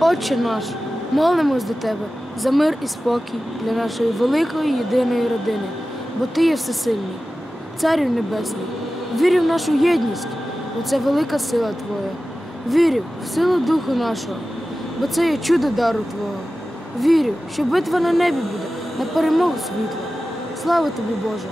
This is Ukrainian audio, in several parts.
Отче наш, молимось до Тебе за мир і спокій для нашої великої єдиної родини, бо Ти є всесильний, Царю Небесний. Вірю в нашу єдність, бо це велика сила Твоя. Вірю в силу Духу нашого, бо це є чудо дару Твого. Вірю, що битва на небі буде на перемогу світла. Слава тобі, Боже!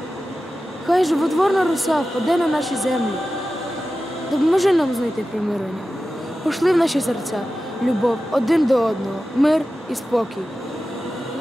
Хай животворна роса впаде на наші землі. Допоможи нам знайти примирення. Пошли в наші серця любов один до одного, мир і спокій.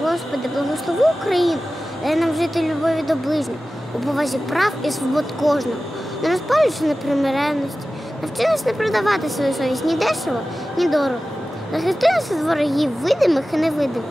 Господи, благослови Україну, дай нам жити любові до ближніх, у повазі прав і свобод кожного, не розпалюючи непримиренності, навчи нас не продавати свою совість ні дешево, ні дорого. Захисти нас від ворогів, видимих і невидимих.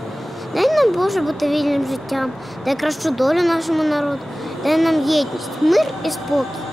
Дай нам, Боже, бути вільним життям, дай кращу долю нашому народу, дай нам єдність, мир і спокій.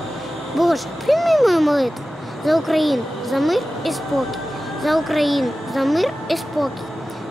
Боже, прийми мою молитву за Україну, за мир і спокій, за Україну, за мир і спокій,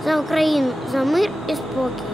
за Україну, за мир і спокій.